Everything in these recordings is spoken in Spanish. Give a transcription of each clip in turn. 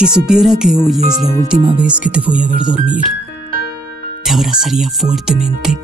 Si supiera que hoy es la última vez que te voy a ver dormir, te abrazaría fuertemente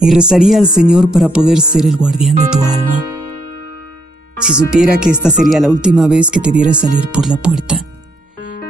y rezaría al Señor para poder ser el guardián de tu alma. Si supiera que esta sería la última vez que te viera salir por la puerta,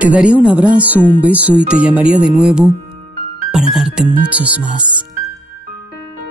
te daría un abrazo, un beso y te llamaría de nuevo para darte muchos más.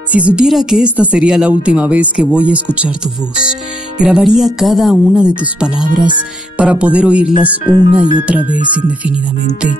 Si supiera que esta sería la última vez que voy a escuchar tu voz, grabaría cada una de tus palabras para poder oírlas una y otra vez indefinidamente.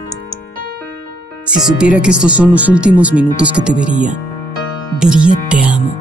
Si supiera que estos son los últimos minutos que te vería, diría te amo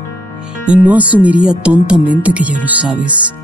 y no asumiría tontamente que ya lo sabes.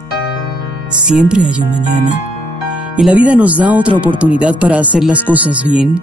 Siempre hay un mañana y la vida nos da otra oportunidad para hacer las cosas bien.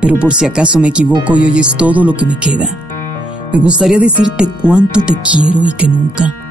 Pero por si acaso me equivoco y hoy es todo lo que me queda. Me gustaría decirte cuánto te quiero y que nunca,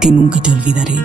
que nunca te olvidaré.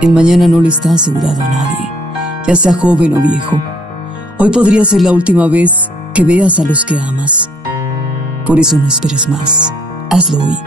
El mañana no le está asegurado a nadie, ya sea joven o viejo. Hoy podría ser la última vez que veas a los que amas. Por eso no esperes más. Hazlo hoy.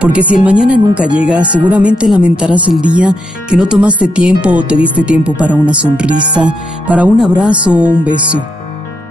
Porque si el mañana nunca llega, seguramente lamentarás el día que no tomaste tiempo o te diste tiempo para una sonrisa, para un abrazo o un beso.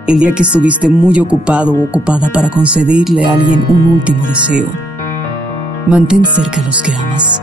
El día que estuviste muy ocupado o ocupada para concederle a alguien un último deseo. Mantén cerca a los que amas.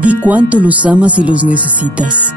Di cuánto los amas y los necesitas.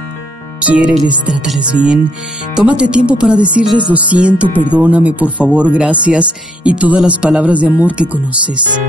Quiéreles, trátales bien. Tómate tiempo para decirles lo siento, perdóname, por favor, gracias y todas las palabras de amor que conoces.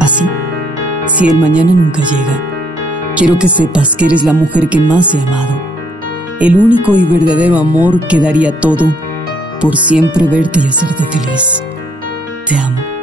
Así si el mañana nunca llega, quiero que sepas que eres la mujer que más he amado, el único y verdadero amor que daría todo por siempre verte y hacerte feliz. Te amo.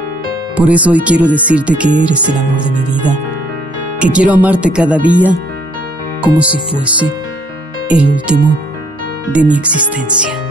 Por eso hoy quiero decirte que eres el amor de mi vida, que quiero amarte cada día como si fuese el último de mi existencia.